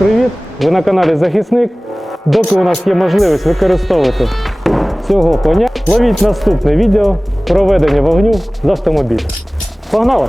Ви на каналі Захисник. Доки у нас є можливість використовувати цього коня, ловіть наступне відео про ведення вогню з автомобіля. Погнали!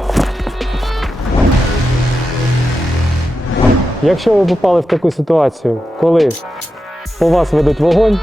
Якщо ви попали в таку ситуацію, коли по вас ведуть вогонь,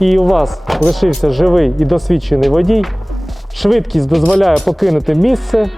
і у вас лишився живий і досвідчений водій, швидкість дозволяє покинути місце,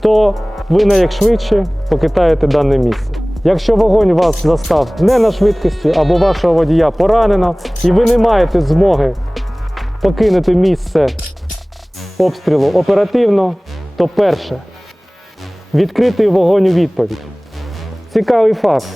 то ви найякшвидше покидаєте дане місце. Якщо вогонь вас застав не на швидкості або вашого водія поранено, і ви не маєте змоги покинути місце обстрілу оперативно, то перше відкритий вогонь у відповідь. Цікавий факт,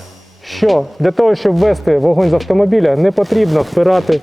що для того, щоб вести вогонь з автомобіля, не потрібно впирати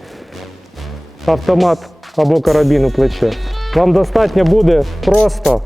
автомат або карабін у плече. Вам достатньо буде просто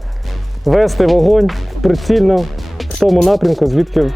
вести вогонь прицільно в тому напрямку, звідки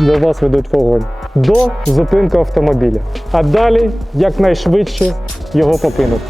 до вас ведуть вогонь, до зупинки автомобіля. А далі якнайшвидше його покинути.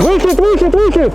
Вихід, вихід, вихід!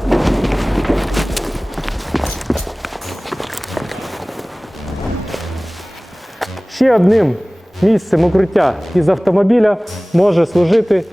Ще одним місцем укриття із автомобіля може служити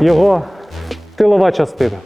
його тилова частина.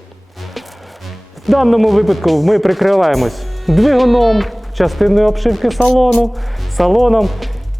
В даному випадку ми прикриваємось двигуном, частиною обшивки салону, салоном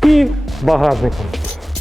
і багажником.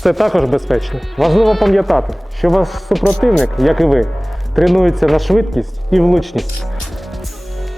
Це також безпечно. Важливо пам'ятати, що ваш супротивник, як і ви, тренується на швидкість і влучність.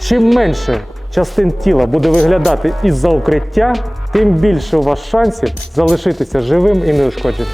Чим менше частин тіла буде виглядати із-за укриття, тим більше у вас шансів залишитися живим і неушкодженим.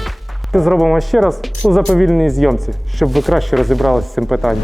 Це зробимо ще раз у заповільній зйомці, щоб ви краще розібралися з цим питанням.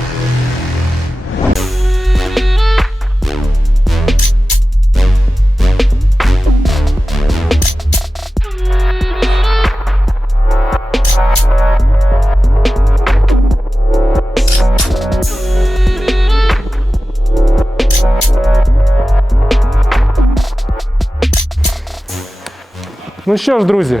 Ну що ж, друзі,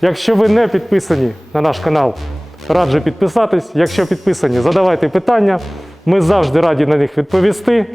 якщо ви не підписані на наш канал, раджу підписатись. Якщо підписані, задавайте питання. Ми завжди раді на них відповісти.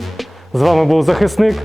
З вами був захисник.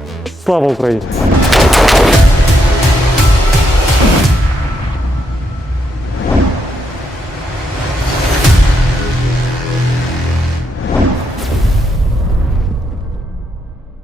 Слава Україні!